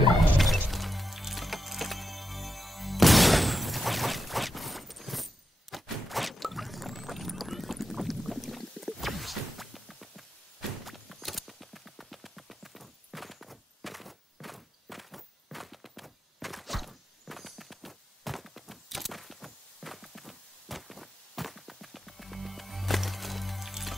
Yeah.